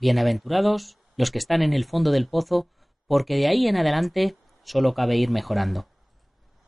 Bienaventurados los que están en el fondo del pozo, porque de ahí en adelante solo cabe ir mejorando.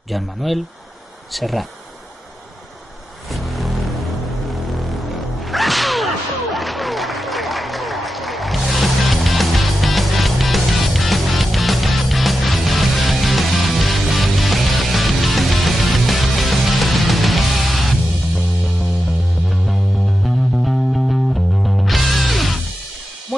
Joan Manuel Serrat.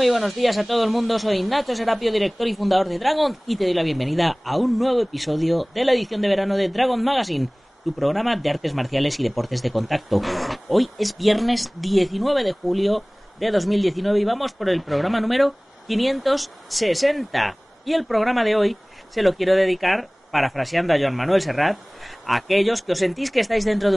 Muy buenos días a todo el mundo, soy Nacho Serapio, director y fundador de Dragon, y te doy la bienvenida a un nuevo episodio de la edición de verano de Dragon Magazine, tu programa de artes marciales y deportes de contacto. Hoy es viernes 19 de julio de 2019 y vamos por el programa número 560. Y el programa de hoy se lo quiero dedicar, parafraseando a Joan Manuel Serrat, a aquellos que os sentís que estáis dentro de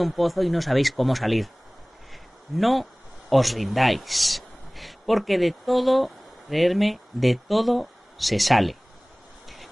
un pozo y no sabéis cómo salir. No os rindáis porque de todo, creerme, de todo se sale.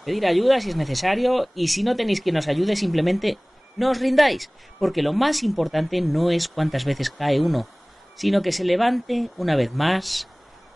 Pedir ayuda si es necesario y si no tenéis quien os ayude simplemente no os rindáis, porque lo más importante no es cuántas veces cae uno, sino que se levante una vez más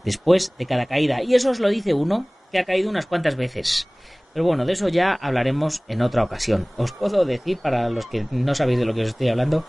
después de cada caída. Y eso os lo dice uno que ha caído unas cuantas veces. Pero bueno, de eso ya hablaremos en otra ocasión. Os puedo decir, para los que no sabéis de lo que os estoy hablando,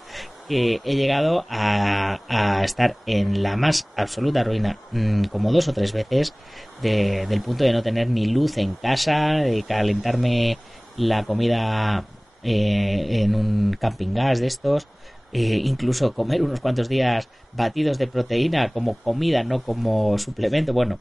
que he llegado a, estar en la más absoluta ruina mm, como dos o tres veces del punto de no tener ni luz en casa, de calentarme la comida eh, en un camping gas de estos, eh, incluso comer unos cuantos días batidos de proteína como comida, no como suplemento. Bueno,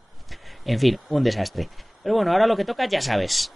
en fin, un desastre. Pero bueno, ahora lo que toca ya sabes.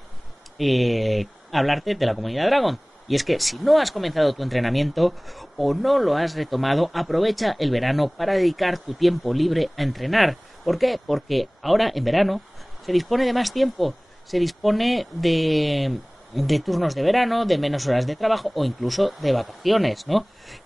Eh, hablarte de la comunidad Dragon. Y es que si no has comenzado tu entrenamiento o no lo has retomado, aprovecha el verano para dedicar tu tiempo libre a entrenar. ¿Por qué? Porque ahora en verano se dispone de más tiempo, se dispone de, de turnos de verano, de menos horas de trabajo o incluso de vacaciones, ¿no?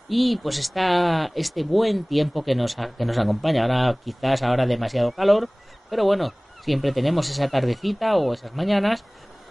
Y pues está este buen tiempo que nos, que nos acompaña. Ahora quizás ahora demasiado calor, pero bueno, siempre tenemos esa tardecita o esas mañanas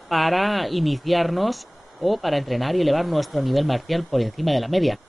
para iniciarnos o para entrenar y elevar nuestro nivel marcial por encima de la media.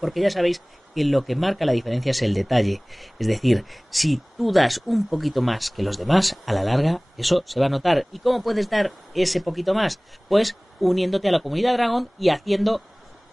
Porque ya sabéis que lo que marca la diferencia es el detalle. Es decir, si tú das un poquito más que los demás, a la larga eso se va a notar. ¿Y cómo puedes dar ese poquito más? Pues uniéndote a la comunidad Dragon y haciendo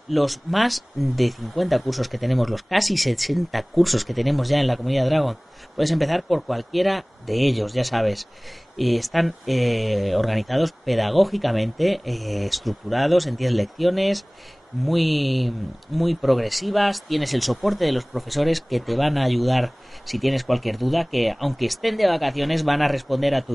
los más de 50 cursos que tenemos, los casi 60 cursos que tenemos ya en la comunidad Dragon. Puedes empezar por cualquiera de ellos, ya sabes. están eh, organizados pedagógicamente, eh, estructurados en 10 lecciones, muy, muy progresivas. Tienes el soporte de los profesores que te van a ayudar si tienes cualquier duda, que aunque estén de vacaciones van a responder a tu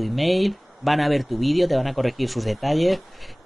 email, van a ver tu vídeo, te van a corregir sus detalles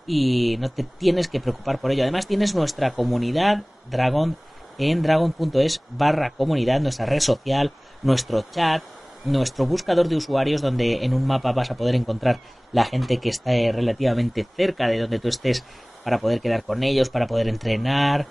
y no te tienes que preocupar por ello. Además tienes nuestra comunidad Dragon en dragon.es barra comunidad, nuestra red social, nuestro chat, nuestro buscador de usuarios donde en un mapa vas a poder encontrar la gente que está relativamente cerca de donde tú estés para poder quedar con ellos, para poder entrenar.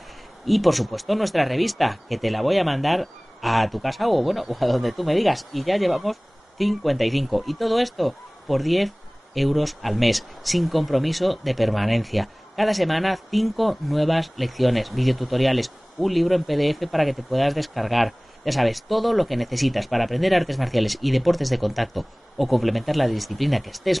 Y por supuesto nuestra revista que te la voy a mandar a tu casa o bueno, o a donde tú me digas. Y ya llevamos 55 y todo esto por 10 euros al mes, sin compromiso de permanencia. Cada semana 5 nuevas lecciones, videotutoriales, un libro en PDF para que te puedas descargar. Ya sabes, todo lo que necesitas para aprender artes marciales y deportes de contacto o complementar la disciplina que estés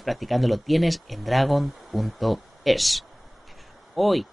practicando lo tienes en dragon.es. Hoy,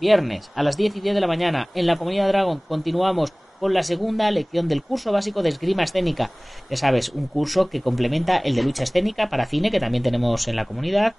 viernes, a las 10 y 10 de la mañana, en la comunidad Dragon, continuamos con la segunda lección del curso básico de esgrima escénica. Ya sabes, un curso que complementa el de lucha escénica para cine que también tenemos en la comunidad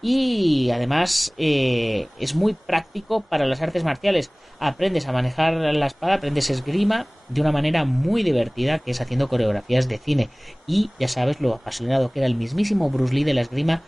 y además eh, es muy práctico para las artes marciales. Aprendes a manejar la espada, aprendes esgrima de una manera muy divertida que es haciendo coreografías de cine y ya sabes lo apasionado que era el mismísimo Bruce Lee de la esgrima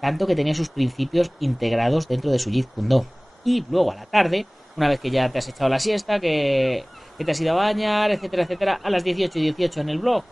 tanto que tenía sus principios integrados dentro de su Jeet Kune Do. Y luego a la tarde, una vez que ya te has echado la siesta, que te has ido a bañar, etcétera, etcétera, a las 18 y 18 en el blog.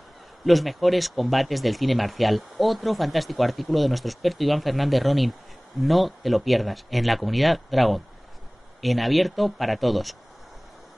Los mejores combates del cine marcial. Otro fantástico artículo de nuestro experto Iván Fernández Ronin. No te lo pierdas en la comunidad Dragon. En abierto para todos.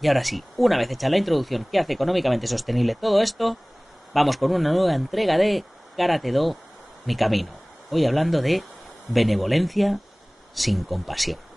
Y ahora sí, una vez hecha la introducción que hace económicamente sostenible todo esto, vamos con una nueva entrega de Karate Do, mi camino. Hoy hablando de benevolencia sin compasión.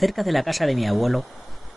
Cerca de la casa de mi abuelo,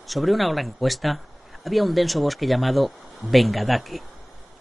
sobre una gran cuesta, había un denso bosque llamado Bengadake.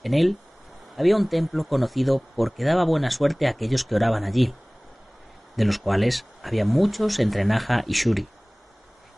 En él había un templo conocido porque daba buena suerte a aquellos que oraban allí, de los cuales había muchos entre Naja y Shuri.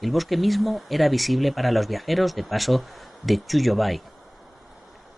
El bosque mismo era visible para los viajeros de paso de Chuyobai.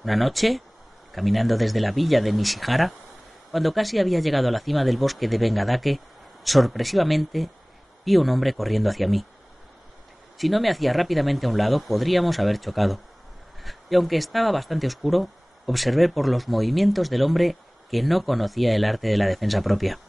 Una noche, caminando desde la villa de Nishihara, cuando casi había llegado a la cima del bosque de Bengadake, sorpresivamente vi un hombre corriendo hacia mí. Si no me hacía rápidamente a un lado, podríamos haber chocado. Y aunque estaba bastante oscuro, observé por los movimientos del hombre que no conocía el arte de la defensa propia.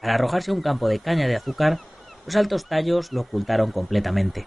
Al arrojarse un campo de caña de azúcar, los altos tallos lo ocultaron completamente.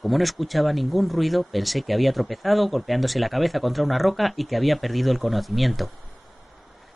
Como no escuchaba ningún ruido, pensé que había tropezado golpeándose la cabeza contra una roca y que había perdido el conocimiento.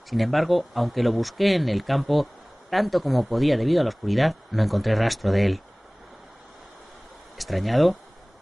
Sin embargo, aunque lo busqué en el campo tanto como podía debido a la oscuridad, no encontré rastro de él. Extrañado,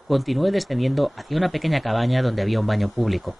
continué descendiendo hacia una pequeña cabaña donde había un baño público.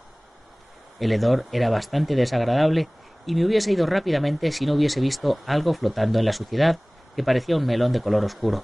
El hedor era bastante desagradable y me hubiese ido rápidamente si no hubiese visto algo flotando en la suciedad que parecía un melón de color oscuro.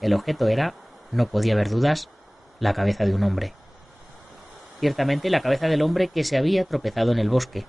El objeto era, no podía haber dudas, la cabeza de un hombre. Ciertamente la cabeza del hombre que se había tropezado en el bosque.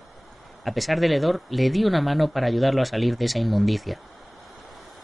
A pesar del hedor, le di una mano para ayudarlo a salir de esa inmundicia.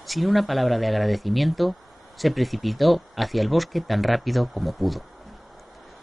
Sin una palabra de agradecimiento, se precipitó hacia el bosque tan rápido como pudo.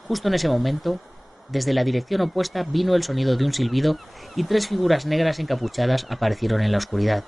Justo en ese momento, desde la dirección opuesta vino el sonido de un silbido y tres figuras negras encapuchadas aparecieron en la oscuridad.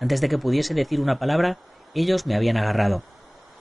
Antes de que pudiese decir una palabra, ellos me habían agarrado.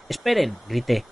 Esperen, grité.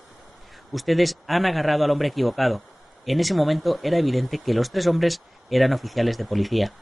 Ustedes han agarrado al hombre equivocado. En ese momento era evidente que los tres hombres eran oficiales de policía.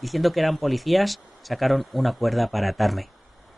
Diciendo que eran policías, sacaron una cuerda para atarme.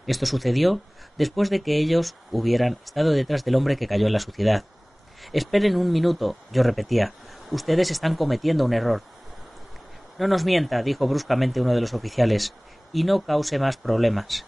Esto sucedió después de que ellos hubieran estado detrás del hombre que cayó en la suciedad. Esperen un minuto, yo repetía. Ustedes están cometiendo un error. No nos mienta, dijo bruscamente uno de los oficiales, y no cause más problemas.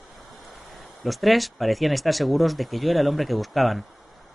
Los tres parecían estar seguros de que yo era el hombre que buscaban,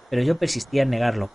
pero yo persistía en negarlo.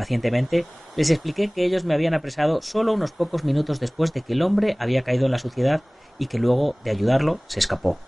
Pacientemente les expliqué que ellos me habían apresado solo unos pocos minutos después de que el hombre había caído en la suciedad y que luego de ayudarlo se escapó.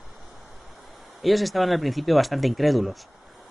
Ellos estaban al principio bastante incrédulos,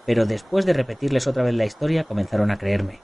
pero después de repetirles otra vez la historia comenzaron a creerme.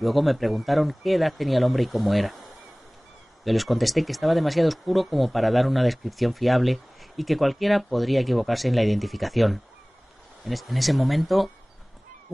Luego me preguntaron qué edad tenía el hombre y cómo era. Yo les contesté que estaba demasiado oscuro como para dar una descripción fiable y que cualquiera podría equivocarse en la identificación. En, ese momento,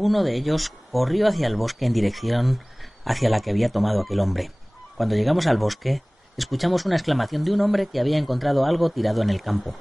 uno de ellos corrió hacia el bosque en dirección hacia la que había tomado aquel hombre. Cuando llegamos al bosque, escuchamos una exclamación de un hombre que había encontrado algo tirado en el campo.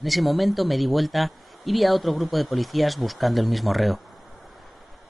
En ese momento me di vuelta y vi a otro grupo de policías buscando el mismo reo,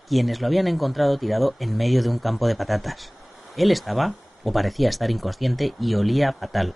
quienes lo habían encontrado tirado en medio de un campo de patatas. Él estaba, o parecía estar inconsciente, y olía fatal.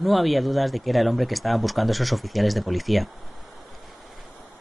No había dudas de que era el hombre que estaban buscando esos oficiales de policía.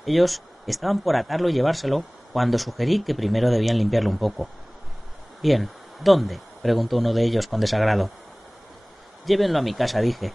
Ellos estaban por atarlo y llevárselo cuando sugerí que primero debían limpiarlo un poco. Bien, ¿dónde? preguntó uno de ellos con desagrado. Llévenlo a mi casa, dije.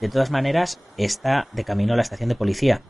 De todas maneras, está de camino a la estación de policía.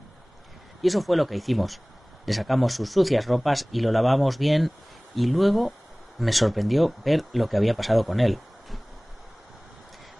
Y eso fue lo que hicimos. Le sacamos sus sucias ropas y lo lavamos bien y luego me sorprendió ver lo que había pasado con él.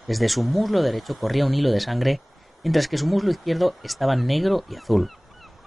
Desde su muslo derecho corría un hilo de sangre, mientras que su muslo izquierdo estaba negro y azul.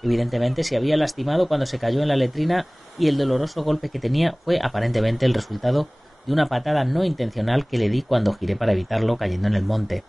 Evidentemente se había lastimado cuando se cayó en la letrina y el doloroso golpe que tenía fue aparentemente el resultado de una patada no intencional que le di cuando giré para evitarlo cayendo en el monte.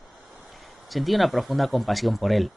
Sentí una profunda compasión por él,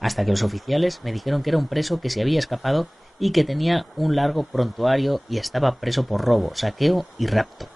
hasta que los oficiales me dijeron que era un preso que se había escapado y que tenía un largo prontuario y estaba preso por robo, saqueo y rapto.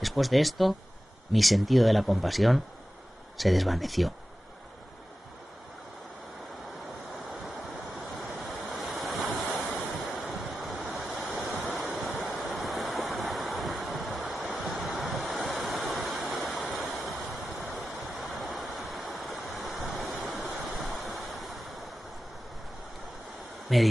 Después de esto, mi sentido de la compasión se desvaneció.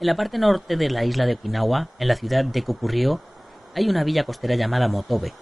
En la parte norte de la isla de Okinawa, en la ciudad de Kokurio, hay una villa costera llamada Motobe,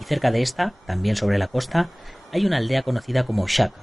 y cerca de esta, también sobre la costa, hay una aldea conocida como Shaka.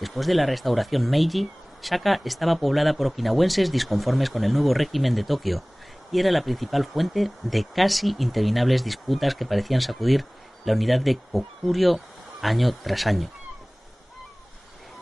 Después de la restauración Meiji, Shaka estaba poblada por okinawenses disconformes con el nuevo régimen de Tokio, y era la principal fuente de casi interminables disputas que parecían sacudir la unidad de Kokurio año tras año.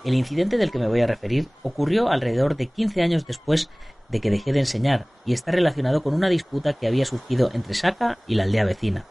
El incidente del que me voy a referir ocurrió alrededor de 15 años después de que dejé de enseñar y está relacionado con una disputa que había surgido entre Saka y la aldea vecina.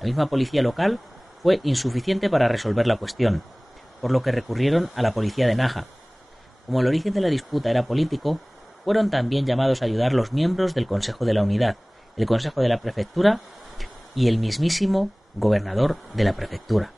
La misma policía local fue insuficiente para resolver la cuestión, por lo que recurrieron a la policía de Naja. Como el origen de la disputa era político, fueron también llamados a ayudar los miembros del Consejo de la Unidad, el Consejo de la Prefectura y el mismísimo gobernador de la prefectura.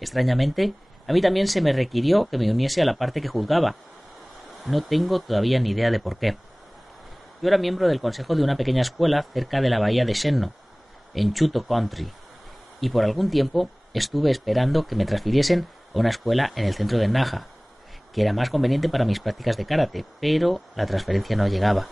Extrañamente, a mí también se me requirió que me uniese a la parte que juzgaba. No tengo todavía ni idea de por qué. Yo era miembro del consejo de una pequeña escuela cerca de la bahía de Senno, en Chuto Country, y por algún tiempo estuve esperando que me transfiriesen a una escuela en el centro de Naja, que era más conveniente para mis prácticas de karate, pero la transferencia no llegaba.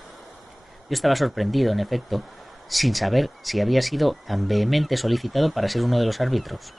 Yo estaba sorprendido, en efecto, sin saber si había sido tan vehemente solicitado para ser uno de los árbitros.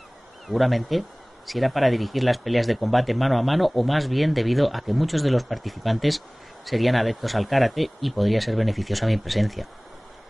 Seguramente si era para dirigir las peleas de combate mano a mano o más bien debido a que muchos de los participantes serían adeptos al karate y podría ser beneficiosa mi presencia.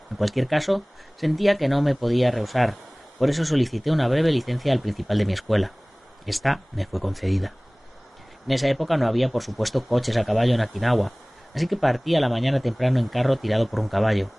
En cualquier caso, sentía que no me podía rehusar, por eso solicité una breve licencia al principal de mi escuela. Esta me fue concedida. En esa época no había, por supuesto, coches a caballo en Okinawa, así que partí a la mañana temprano en carro tirado por un caballo.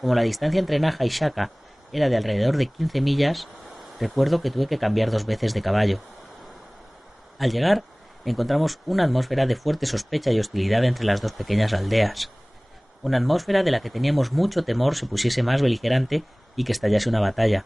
Como la distancia entre Naja y Shaka era de alrededor de 15 millas, recuerdo que tuve que cambiar dos veces de caballo. Al llegar, encontramos una atmósfera de fuerte sospecha y hostilidad entre las dos pequeñas aldeas. Una atmósfera de la que teníamos mucho temor se pusiese más beligerante y que estallase una batalla.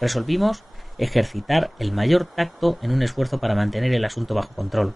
Resolvimos ejercitar el mayor tacto en un esfuerzo para mantener el asunto bajo control.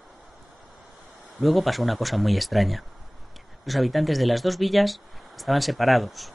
Luego pasó una cosa muy extraña. Los habitantes de las dos villas estaban separados,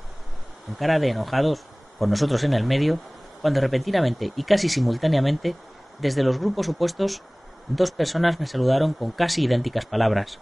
con cara de enojados, con nosotros en el medio, cuando repentinamente y casi simultáneamente, desde los grupos opuestos, dos personas me saludaron con casi idénticas palabras.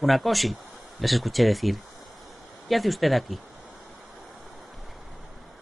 Funakoshi, les escuché decir. ¿Qué hace usted aquí?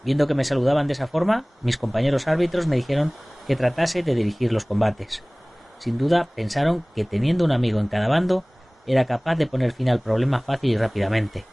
Viendo que me saludaban de esa forma, mis compañeros árbitros me dijeron que tratase de dirigir los combates. Sin duda pensaron que teniendo un amigo en cada bando era capaz de poner fin al problema fácil y rápidamente.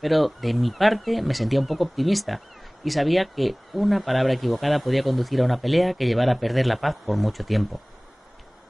Pero de mi parte me sentía un poco optimista y sabía que una palabra equivocada podía conducir a una pelea que llevara a perder la paz por mucho tiempo.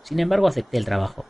Sin embargo, acepté el trabajo.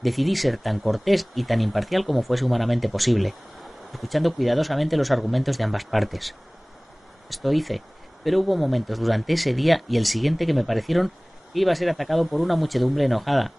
Decidí ser tan cortés y tan imparcial como fuese humanamente posible, escuchando cuidadosamente los argumentos de ambas partes. Esto hice, pero hubo momentos durante ese día y el siguiente que me parecieron que iba a ser atacado por una muchedumbre enojada,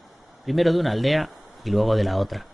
primero de una aldea y luego de la otra.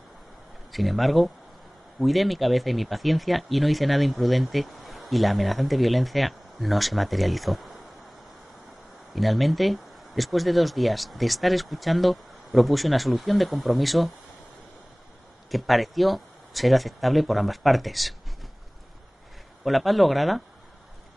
Sin embargo, cuidé mi cabeza y mi paciencia y no hice nada imprudente y la amenazante violencia no se materializó. Finalmente, después de dos días de estar escuchando, propuse una solución de compromiso que pareció ser aceptable por ambas partes. Con la paz lograda,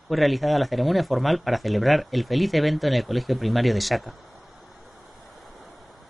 fue realizada la ceremonia formal para celebrar el feliz evento en el colegio primario de Saka.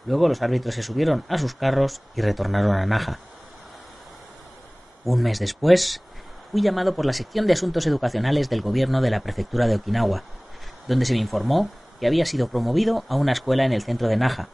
Luego los árbitros se subieron a sus carros y retornaron a Naja. Un mes después, fui llamado por la sección de asuntos educacionales del gobierno de la prefectura de Okinawa, donde se me informó que había sido promovido a una escuela en el centro de Naja,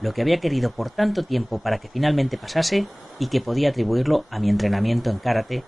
lo que había querido por tanto tiempo para que finalmente pasase y que podía atribuirlo a mi entrenamiento en karate,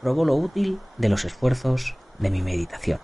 probó lo útil de los esfuerzos de mi meditación.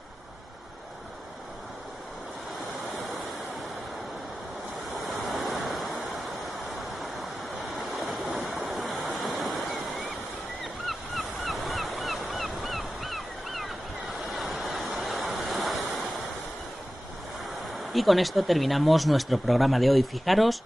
Y con esto terminamos nuestro programa de hoy. Fijaros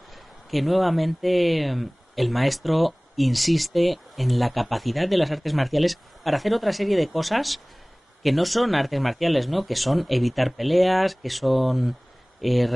que nuevamente mm, el maestro insiste en la capacidad de las artes marciales para hacer otra serie de cosas que no son artes marciales, ¿no? Que son evitar peleas, que son eh,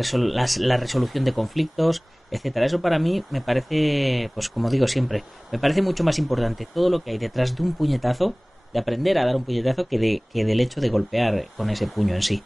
la resolución de conflictos, etcétera. Eso para mí me parece, pues como digo siempre, me parece mucho más importante todo lo que hay detrás de un puñetazo, de aprender a dar un puñetazo, que, de, que del hecho de golpear con ese puño en sí.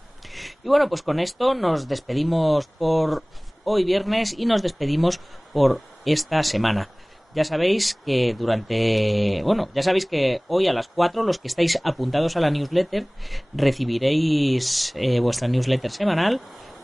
Y bueno, pues con esto nos despedimos por hoy viernes y nos despedimos por esta semana. Ya sabéis que durante, bueno, ya sabéis que hoy a las 4 los que estáis apuntados a la newsletter recibiréis eh, vuestra newsletter semanal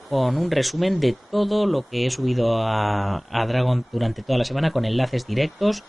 con un resumen de todo lo que he subido a, a Dragon durante toda la semana con enlaces directos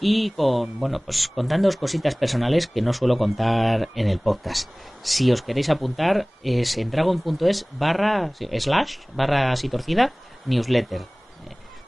y con, bueno, pues contándoos cositas personales que no suelo contar en el podcast. Si os queréis apuntar, es en dragon.es barra slash barra así torcida newsletter.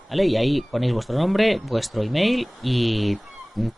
¿Vale? Y ahí ponéis vuestro nombre, vuestro email y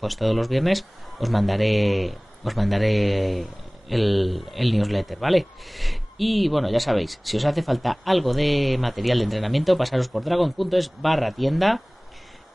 pues todos los viernes os mandaré os mandaré el, el newsletter, ¿vale? Y bueno, ya sabéis, si os hace falta algo de material de entrenamiento, pasaros por dragon.es barra tienda.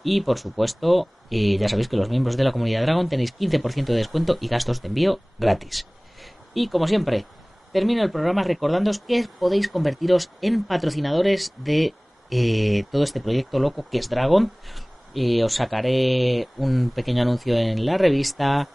Y por supuesto, eh, ya sabéis que los miembros de la comunidad Dragon tenéis 15% de descuento y gastos de envío gratis. Y como siempre, termino el programa recordándoos que podéis convertiros en patrocinadores de eh, todo este proyecto loco que es Dragon. Os sacaré un pequeño anuncio en la revista.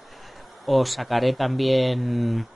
Os sacaré también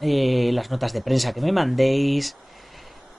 eh, las notas de prensa que me mandéis,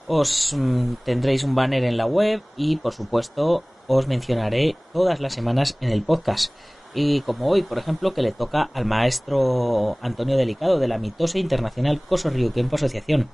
os mm, tendréis un banner en la web y por supuesto os mencionaré todas las semanas en el podcast. Y como hoy, por ejemplo, que le toca al maestro Antonio Delicado de la Mitose Internacional Coso Ryukenpo Asociación.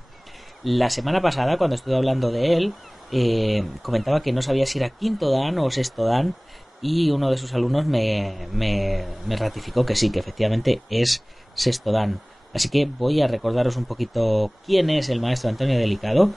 La semana pasada, cuando estuve hablando de él, eh, comentaba que no sabía si era quinto dan o sexto dan y uno de sus alumnos me, me, me ratificó que sí, que efectivamente es sexto dan. Así que voy a recordaros un poquito quién es el maestro Antonio Delicado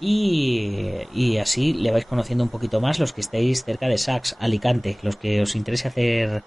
y, así le vais conociendo un poquito más los que estéis cerca de Sax, Alicante, los que os interese hacer,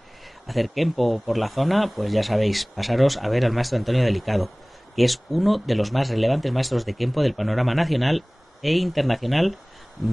hacer Kempo por la zona, pues ya sabéis, pasaros a ver al maestro Antonio Delicado, que es uno de los más relevantes maestros de Kempo del panorama nacional e internacional,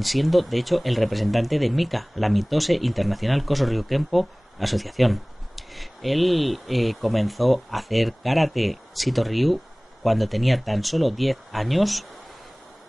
siendo de hecho el representante de MICA, la Mitose Internacional Coso Rio Kempo Asociación. Él eh, comenzó a hacer karate Sito Ryu cuando tenía tan solo 10 años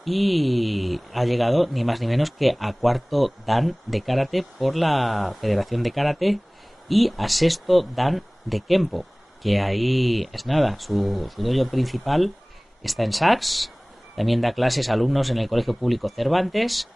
y ha llegado ni más ni menos que a cuarto dan de karate por la Federación de Karate y a sexto dan de Kempo, que ahí es nada, su, su dojo principal está en Sachs, también da clases a alumnos en el Colegio Público Cervantes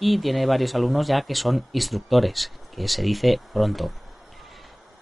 y tiene varios alumnos ya que son instructores, que se dice pronto.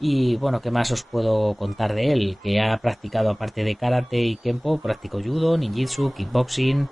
Y bueno, ¿qué más os puedo contar de él? Que ha practicado, aparte de karate y kempo, practicó judo, ninjutsu, kickboxing.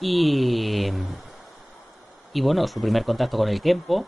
Y. Y bueno, su primer contacto con el kempo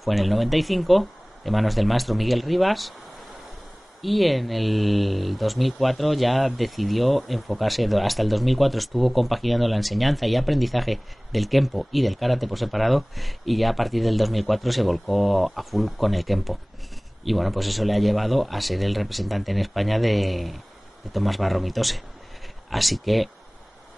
fue en el 95, de manos del maestro Miguel Rivas. Y en el 2004 ya decidió enfocarse, hasta el 2004 estuvo compaginando la enseñanza y aprendizaje del kempo y del karate por separado. Y ya a partir del 2004 se volcó a full con el kempo. Y bueno, pues eso le ha llevado a ser el representante en España de, Tomás Barromitose. Así que,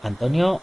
Antonio,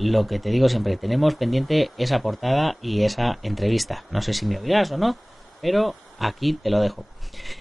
lo que te digo siempre, tenemos pendiente esa portada y esa entrevista. No sé si me oirás o no, pero aquí te lo dejo.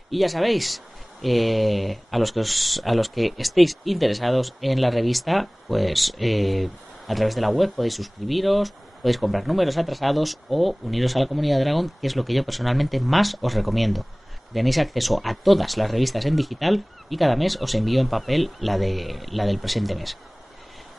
Y ya sabéis, eh, a, los que a los que estéis interesados en la revista, pues eh, a través de la web podéis suscribiros, podéis comprar números atrasados o uniros a la comunidad Dragon, que es lo que yo personalmente más os recomiendo. Tenéis acceso a todas las revistas en digital y cada mes os envío en papel la, de, la del presente mes.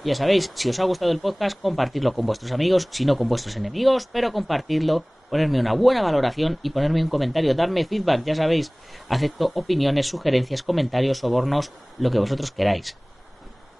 Ya sabéis, si os ha gustado el podcast, compartidlo con vuestros amigos, si no con vuestros enemigos, pero compartidlo, ponerme una buena valoración y ponerme un comentario, darme feedback, ya sabéis, acepto opiniones, sugerencias, comentarios, sobornos, lo que vosotros queráis.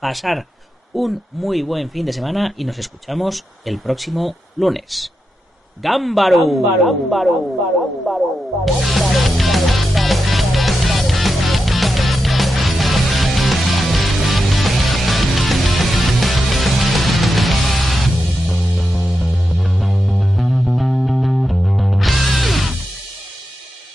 Pasar un muy buen fin de semana y nos escuchamos el próximo lunes. ¡Gámbaro!